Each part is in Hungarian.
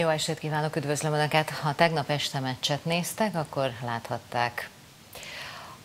Jó estét kívánok, üdvözlöm Önöket! Ha tegnap este meccset néztek, akkor láthatták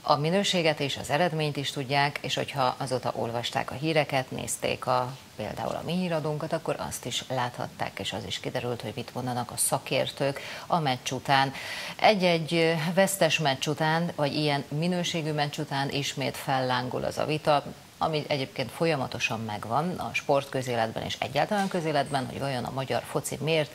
a minőséget és az eredményt is tudják, és hogyha azóta olvasták a híreket, nézték a, például a mi híradónkat, akkor azt is láthatták, és az is kiderült, hogy mit mondanak a szakértők a meccs után. Egy-egy vesztes meccs után, vagy ilyen minőségű meccs után ismét fellángol az a vita, ami egyébként folyamatosan megvan a sportközéletben és egyáltalán közéletben, hogy vajon a magyar foci miért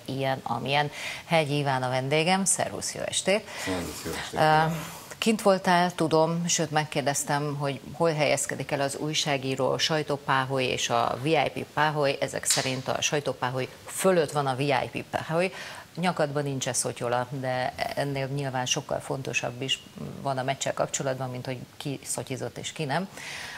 ilyen, amilyen. Hegy Iván a vendégem, szervusz, jó estét! Szervusz, jó estét! Uh, Kint voltál, tudom, sőt megkérdeztem, hogy hol helyezkedik el az újságíró, a sajtópáholy és a VIP páholy. Ezek szerint a sajtópáholy fölött van a VIP páholy. Nyakadban nincs ez szotyola, de ennél nyilván sokkal fontosabb is van a meccsel kapcsolatban, mint hogy ki szotyizott és ki nem.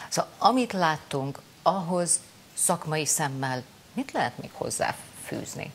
Szóval amit láttunk, ahhoz szakmai szemmel mit lehet még hozzáfűzni?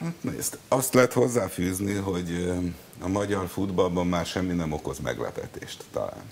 Hát nézd, azt lehet hozzáfűzni, hogy a magyar futballban már semmi nem okoz meglepetést talán.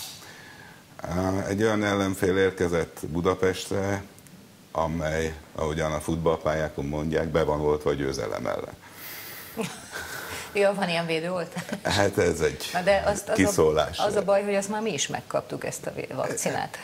Egy olyan ellenfél érkezett Budapestre, amely, ahogyan a futballpályákon mondják, be van volt vagy győzelem ellen. Jó, van ilyen védő volt? Hát ez egy Na de azt, az kiszólás. A, az a baj, hogy azt már mi is megkaptuk, ezt a vakcinát.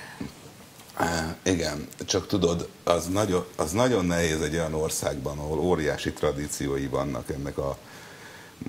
Igen, csak tudod, az nagyon, az nagyon nehéz egy olyan országban, ahol óriási tradíciói vannak ennek a,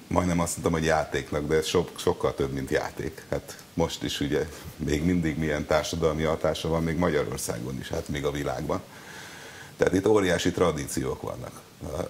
majdnem azt mondtam, hogy játéknak, de ez so, sokkal több, mint játék. Hát most is ugye még mindig milyen társadalmi hatása van, még Magyarországon is, hát még a világban. Tehát itt óriási tradíciók vannak.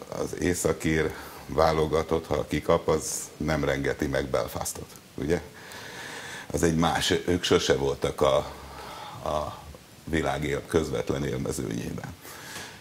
Az északír válogatott, ha kikap, az nem rengeti meg Belfastot, ugye? Az egy más, ők sose voltak a, a világ közvetlen élmezőnyében.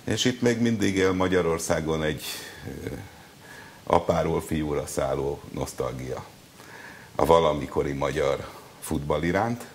És itt még mindig él Magyarországon egy apáról fiúra szálló nosztalgia a valamikori magyar futball iránt,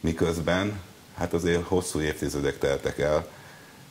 miközben hát azért hosszú évtizedek teltek el,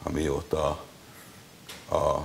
amióta a,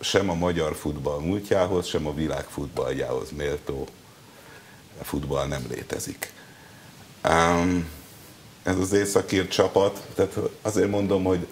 sem a magyar futball múltjához, sem a világ futballjához méltó futball nem létezik. Um, ez az északír csapat, tehát azért mondom, hogy,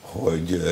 hogy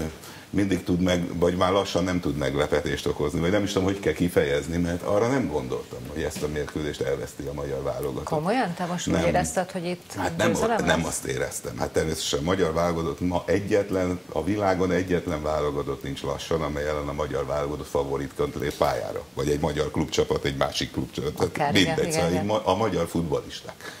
mindig tud meg, vagy már lassan nem tud meglepetést okozni, vagy nem is tudom, hogy kell kifejezni, mert arra nem gondoltam, hogy ezt a mérkőzést elveszti a magyar válogatott. Komolyan? Te most nem. úgy érezted, hogy itt Hát nem, nem azt éreztem. Hát természetesen a magyar válogatott ma egyetlen, a világon egyetlen válogatott nincs lassan, amely ellen a magyar válogatott favoritként lép pályára. Vagy egy magyar klubcsapat, egy másik klubcsapat. Akár, mindegy, igen, szóval igen. a magyar futballisták.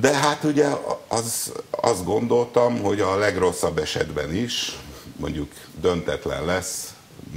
De hát ugye az, azt gondoltam, hogy a legrosszabb esetben is mondjuk döntetlen lesz,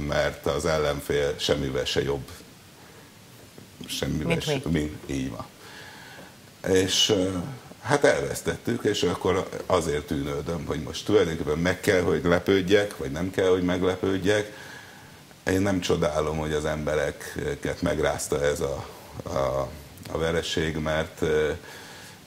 mert az ellenfél semmivel se jobb. Semmivel Mint se, mint, így van. És hát elvesztettük, és akkor azért tűnődöm, hogy most tulajdonképpen meg kell, hogy lepődjek, vagy nem kell, hogy meglepődjek. Én nem csodálom, hogy az embereket megrázta ez a, a, a vereség, mert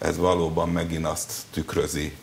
ez valóban megint azt tükrözi,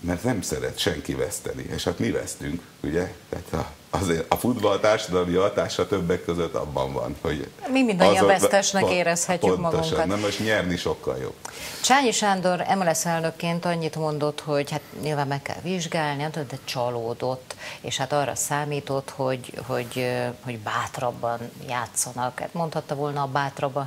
mert nem szeret senki veszteni, és hát mi vesztünk, ugye? Tehát a, azért a futball társadalmi hatása többek között abban van, hogy... Mi mindannyian vesztesnek pont, érezhetjük pontosan, magunkat. Nem, most nyerni sokkal jobb. Csányi Sándor MLS elnökként annyit mondott, hogy hát nyilván meg kell vizsgálni, de csalódott, és hát arra számított, hogy, hogy, hogy bátrabban játszanak. Hát mondhatta volna a bátrabban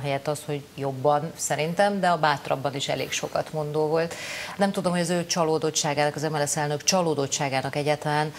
helyett az, hogy jobban szerintem, de a bátrabban is elég sokat mondó volt. Nem tudom, hogy az ő csalódottságának, az MLS elnök csalódottságának egyáltalán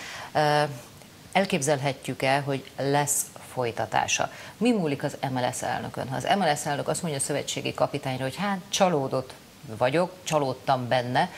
elképzelhetjük-e, hogy lesz folytatása. Mi múlik az MLS elnökön? Ha az MLS elnök azt mondja a szövetségi kapitányra, hogy hát csalódott vagyok, csalódtam benne,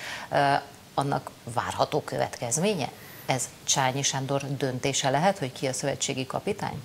annak várható következménye? Ez Csányi Sándor döntése lehet, hogy ki a szövetségi kapitány?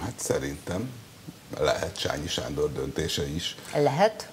Hát szerintem lehet Csányi Sándor döntése is. Lehet?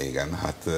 Igen, hát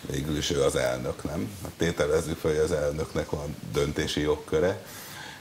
végül is ő az elnök, nem? Hát tételezzük fel, hogy az elnöknek van döntési jogköre.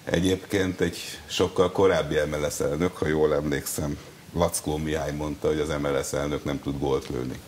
Egyébként egy sokkal korábbi MLS elnök, ha jól emlékszem, Lackó Mihály mondta, hogy az MLS elnök nem tud gólt lőni.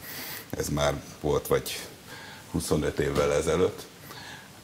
Ez már volt vagy 25 évvel ezelőtt.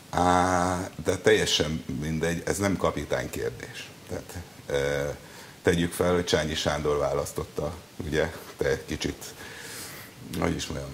Á, de teljesen mindegy, ez nem kapitány kérdés. Tehát, e, tegyük fel, hogy Csányi Sándor választotta, ugye, te kicsit, hogy is mondjam,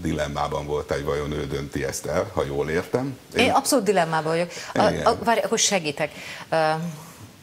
dilemmában volt, hogy vajon ő dönti ezt el, ha jól értem. Én, Én abszolút dilemmában vagyok. A, a, várj, akkor segítek.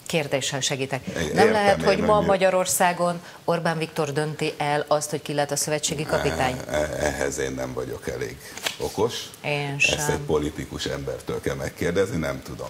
Kérdéssel segítek. Nem Értem lehet, hogy ma Magyarországon Orbán Viktor dönti el azt, hogy ki lehet a szövetségi kapitány? E, e, ehhez én nem vagyok elég okos. Én sem. Ezt egy politikus embertől kell megkérdezni, nem tudom.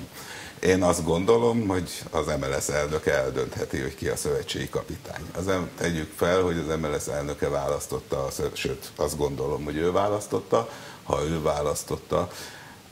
Én azt gondolom, hogy az MLS elnöke eldöntheti, hogy ki a szövetségi kapitány. Az tegyük fel, hogy az MLS elnöke választotta, sőt, azt gondolom, hogy ő választotta. Ha ő választotta,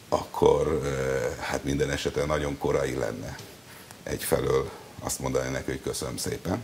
akkor hát minden esetben nagyon korai lenne egyfelől azt mondani neki, hogy köszönöm szépen.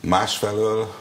Másfelől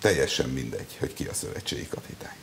teljesen mindegy, hogy ki a szövetségi kapitány.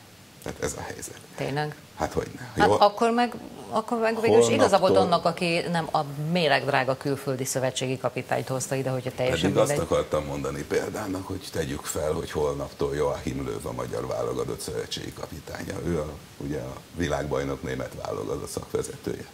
Tehát ez a helyzet. Tényleg? Hát hogy ne. Hát akkor meg, akkor meg végül is igazaból annak, aki nem a méregdrága külföldi szövetségi kapitányt hozta ide, hogyha teljesen Pedig mindegy. azt akartam mondani példának, hogy tegyük fel, hogy holnaptól Joachim Löw a magyar válogatott szövetségi kapitánya. Ő a, ugye a világbajnok német válogatott szakvezetője.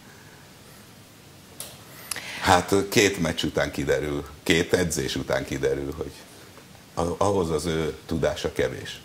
Hát két meccs után kiderül, két edzés után kiderül, hogy ahhoz az ő tudása kevés.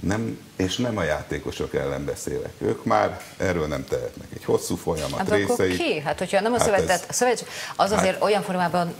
Nem, és nem a játékosok ellen beszélek. Ők már erről nem tehetnek. Egy hosszú folyamat hát részei. Akkor ki? Hát hogyha nem a hát szövetet, ez, szövetség, az azért hát, olyan formában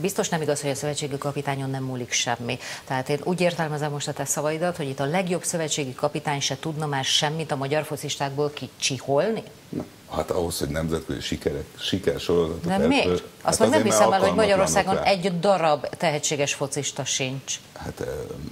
biztos nem igaz, hogy a szövetségi kapitányon nem múlik semmi. Tehát én úgy értelmezem most a te szavaidat, hogy itt a legjobb szövetségi kapitány se tudna már semmit a magyar focistákból kicsiholni? Na, hát ahhoz, hogy nemzetközi sikerek, siker sorozatot De miért? Azt hát meg nem hiszem el, hogy Magyarországon rá. egy darab tehetséges focista sincs. Hát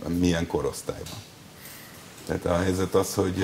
milyen korosztályban? Tehát a helyzet az, hogy...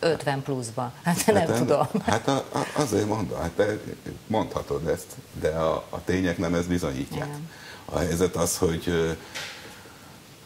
50 hát, pluszban, hát, hát nem tudom. Hát a, a, azért mondom, hát te mondhatod ezt, de a, a tények nem ezt bizonyítják. Igen. A helyzet az, hogy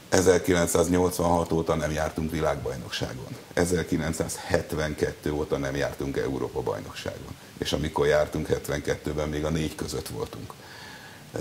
1986 óta nem jártunk világbajnokságon. 1972 óta nem jártunk Európa bajnokságon. És amikor jártunk 72-ben, még a négy között voltunk.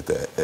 Te, e,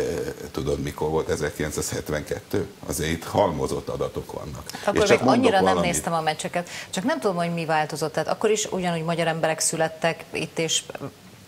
tudod, mikor volt 1972? Azért itt halmozott adatok vannak. Akkor és csak még annyira valamit. nem néztem a meccseket, csak nem tudom, hogy mi változott. Tehát akkor is ugyanúgy magyar emberek születtek itt, és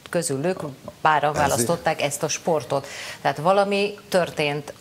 közülük pára választották ezt a sportot. Tehát valami történt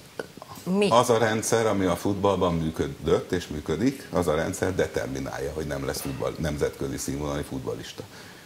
mi? Az a rendszer, ami a futballban működött és működik, az a rendszer determinálja, hogy nem lesz futball, nemzetközi színvonalú futballista.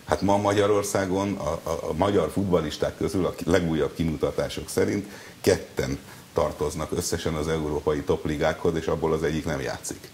Hát ma Magyarországon a, a, a magyar futballisták közül a legújabb kimutatások szerint ketten tartoznak összesen az európai topligákhoz, és abból az egyik nem játszik.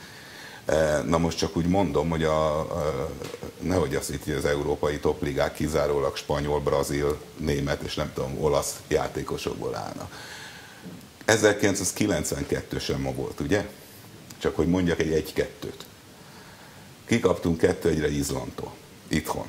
E, na most csak úgy mondom, hogy a, a, nehogy azt itt, hogy az európai topligák kizárólag spanyol, brazil, német és nem tudom, olasz játékosokból állnak. 1992 sem ma volt, ugye? Csak hogy mondjak egy egy-kettőt. Kikaptunk kettő egyre Izlandtól, itthon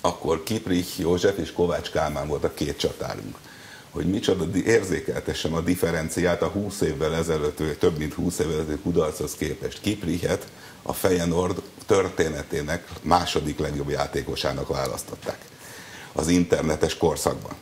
akkor Kiprich József és Kovács Kálmán volt a két csatárunk. Hogy micsoda érzékeltessem a differenciát a 20 évvel ezelőtt, több mint 20 évvel ezelőtt kudarchoz képest. Kiprichet a Feyenoord történetének második legjobb játékosának választották az internetes korszakban.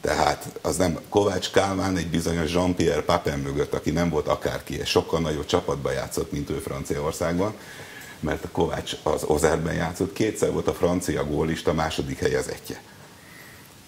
Tehát az nem Kovács Kálmán egy bizonyos Jean-Pierre Papin mögött, aki nem volt akárki, és sokkal nagyobb csapatban játszott, mint ő Franciaországban, mert a Kovács az Ozerben játszott, kétszer volt a francia gólista második helyezetje.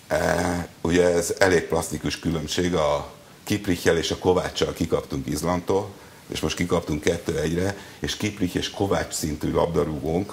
E, ugye ez elég plastikus különbség, a Kiprichel és a Kováccsal kikaptunk Izlandtól, és most kikaptunk kettő egyre, és Kiprich és Kovács szintű labdarúgónk,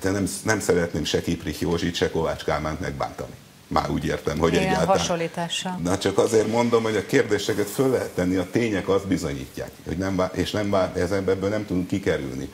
de nem, nem szeretném se Kiprich Józsit, se Kovács Kálmánt megbántani. Már úgy értem, hogy Ilyen egyáltalán... hasonlítással. Na csak azért mondom, hogy a kérdéseket föl lehet tenni, a tények azt bizonyítják, hogy nem, és nem, ebből nem tudunk kikerülni.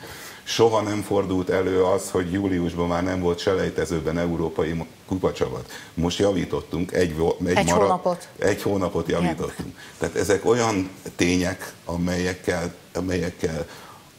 Soha nem fordult elő az, hogy júliusban már nem volt selejtezőben európai kupacsavat. Most javítottunk, egy, egy, egy marad, hónapot. Egy hónapot javítottunk. Igen. Tehát ezek olyan tények, amelyekkel, amelyekkel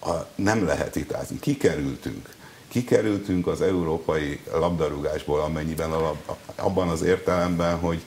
a, nem lehet itázni. Kikerültünk. Kikerültünk az európai labdarúgásból, amennyiben a, abban az értelemben, hogy,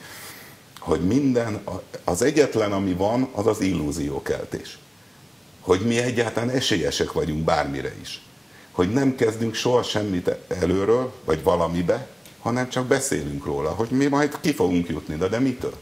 hogy minden, az egyetlen, ami van, az az illúziókeltés hogy mi egyáltalán esélyesek vagyunk bármire is. Hogy nem kezdünk soha semmit előről, vagy valamibe, hanem csak beszélünk róla, hogy mi majd ki fogunk jutni, de, de mitől?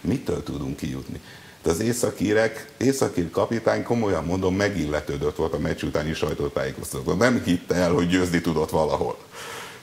Mitől tudunk kijutni? De az északírek, északír kapitány komolyan mondom, megilletődött volt a meccs utáni sajtótájékoztató. Nem hitte el, hogy győzni tudott valahol.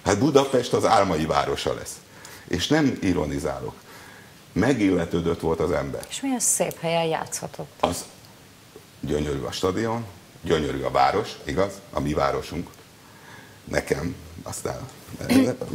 Hát Budapest az álmai városa lesz. És nem ironizálok. Megilletődött volt az ember. És milyen szép helyen játszhatott. Az gyönyörű a stadion, gyönyörű a város, igaz? A mi városunk. Nekem, aztán...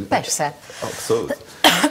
Persze. Abszolút.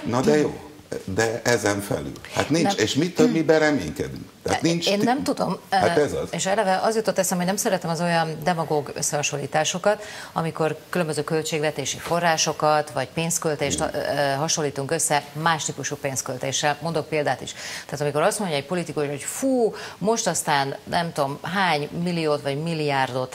Na de jó de ezen felül. Hát nincs, nem. és mit több, miben reménykedünk. Tehát nincs Én nem tudom. Hát ez az. És eleve az jutott eszembe, hogy nem szeretem az olyan demagóg összehasonlításokat, amikor különböző költségvetési forrásokat, vagy pénzköltést hmm. hasonlítunk össze más típusú pénzköltéssel. Mondok példát is. Tehát amikor azt mondja egy politikus, hogy fú, most aztán nem tudom hány milliót vagy milliárdot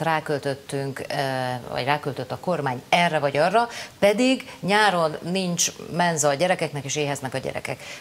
ráköltöttünk, vagy ráköltött a kormány erre vagy arra, pedig nyáron nincs menza a gyerekeknek, és éheznek a gyerekek.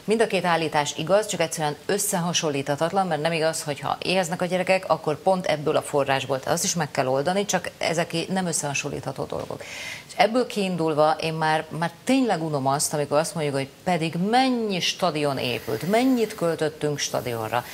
Mind a két állítás igaz, csak egyszerűen összehasonlíthatatlan, mert nem igaz, hogy ha éheznek a gyerekek, akkor pont ebből a forrásból. Tehát azt is meg kell oldani, csak ezek nem összehasonlítható dolgok. És ebből kiindulva én már, már tényleg unom azt, amikor azt mondjuk, hogy pedig mennyi stadion épült, mennyit költöttünk stadionra.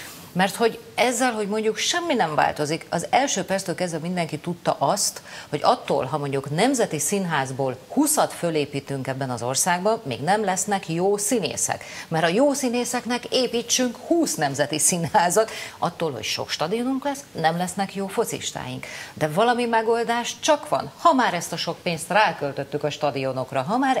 Mert hogy ezzel, hogy mondjuk semmi nem változik, az első perctől kezdve mindenki tudta azt, hogy attól, ha mondjuk nemzeti színházból 20-at fölépítünk ebben az országban, még nem lesznek jó színészek. Mert a jó színészeknek építsünk 20 nemzeti színházat, attól, hogy sok stadionunk lesz, nem lesznek jó focistáink. De valami megoldás csak van. Ha már ezt a sok pénzt ráköltöttük a stadionokra, ha már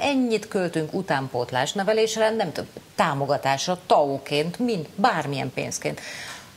ennyit költünk utánpótlás nevelésre, nem több támogatásra, tauként, mint bármilyen pénzként,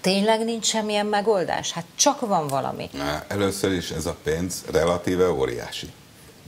Tényleg nincs semmilyen megoldás? Hát csak van valami. Na, először is ez a pénz relatíve óriási.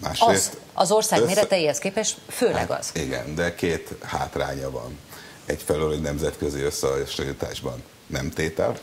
Másrészt az, az ország össze... méreteihez képest főleg hát, az. Igen, de két hátránya van. Egyfelől, hogy nemzetközi összehasonlításban nem tétel,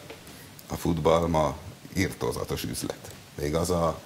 a futball ma írtózatos üzlet. Még az a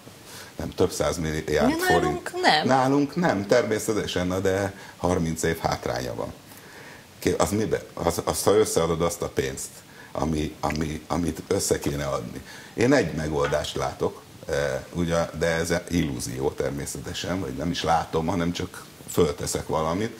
nem több száz milliárd nálunk forint. nem. Nálunk nem, természetesen, de 30 év hátránya van. Az mibe? Az, azt, ha összeadod azt a pénzt, ami, ami, amit össze kéne adni. Én egy megoldást látok, e, ugye, de ez illúzió természetesen, vagy nem is látom, hanem csak fölteszek valamit,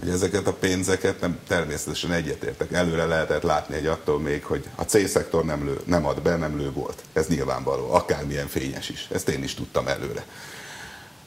hogy ezeket a pénzeket nem, természetesen egyetértek. Előre lehetett látni egy attól még, hogy a C-szektor nem, lő, nem ad be, nem lő volt. Ez nyilvánvaló, akármilyen fényes is. Ezt én is tudtam előre.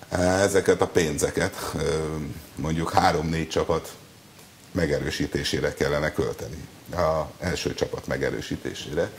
E, ezeket a pénzeket e, mondjuk három-négy csapat megerősítésére kellene költeni a első csapat megerősítésére,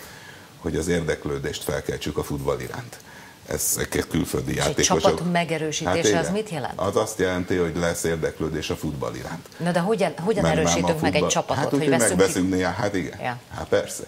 hogy az érdeklődést felkeltsük a futball iránt. Ez egy külföldi És játékosok. Egy csapat megerősítése hát az mit jelent? Az azt jelenti, hogy lesz érdeklődés a futball iránt. Na de hogyan, hogyan erősítünk futball... meg egy csapatot, hát, hogy megbeszünk néha, hát igen. Ja. Hát persze.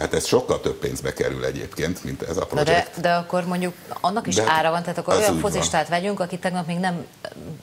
Hát ez sokkal több pénzbe kerül egyébként, mint ez a projekt. De, de akkor mondjuk annak is de ára van, tehát akkor olyan fozistát van. vegyünk, aki tegnap még nem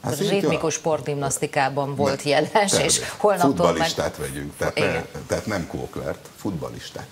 hát ritmikus sportgimnasztikában volt ne, jeles, és holnaptól Futbalistát meg... vegyünk, tehát, ne, tehát nem kóklert, futbalistát.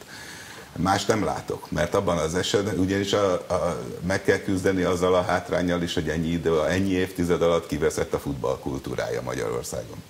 Más nem látok, mert abban az esetben ugyanis a, a, meg kell küzdeni azzal a hátrányjal is, hogy ennyi idő, ennyi évtized alatt kiveszett a futballkultúrája Magyarországon.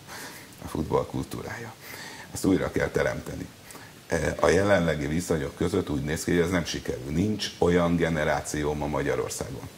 A futballkultúrája. Ezt újra kell teremteni a jelenlegi viszonyok között úgy néz ki, hogy ez nem sikerül. Nincs olyan generáció ma Magyarországon,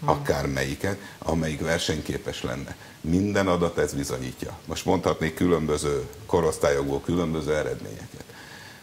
hmm. akármelyiket, amelyik versenyképes lenne. Minden adat ez bizonyítja. Most mondhatnék különböző korosztályokból különböző eredményeket.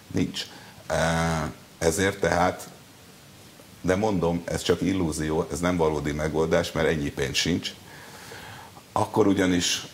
Nincs. Ezért tehát, de mondom, ez csak illúzió, ez nem valódi megoldás, mert ennyi pénz sincs. Akkor ugyanis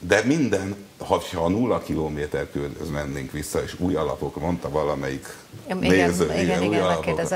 de minden, ha, ha nulla kilométer körül mennénk vissza, és új alapok, mondta valamelyik igen, néző, igen, igen, új igen, alapok, az,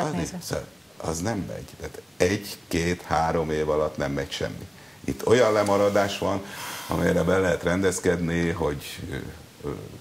az nem megy. Tehát egy, két, három év alatt nem megy semmi. Itt olyan lemaradás van, amelyre be lehet rendezkedni, hogy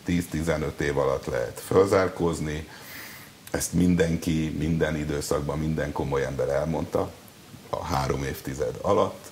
10-15 év alatt lehet fölzárkózni. Ezt mindenki, minden időszakban, minden komoly ember elmondta a három évtized alatt,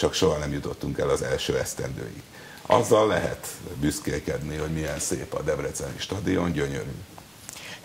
csak soha nem jutottunk el az első esztendőig. Azzal lehet büszkélkedni, hogy milyen szép a Debreceni stadion, gyönyörű.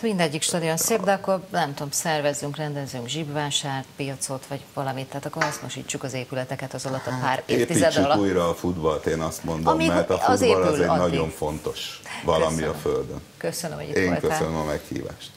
Mindegyik stadion szép, de akkor nem tudom, szervezzünk, rendezünk zsibvásárt, piacot, vagy valamit, tehát akkor hasznosítsuk az épületeket az alatt a hát, pár évtized alatt. újra a futballt, én azt mondom, Amit mert a futball az, az egy addig. nagyon fontos valami Köszönöm. a Földön. Köszönöm, hogy itt Én voltál. köszönöm a meghívást.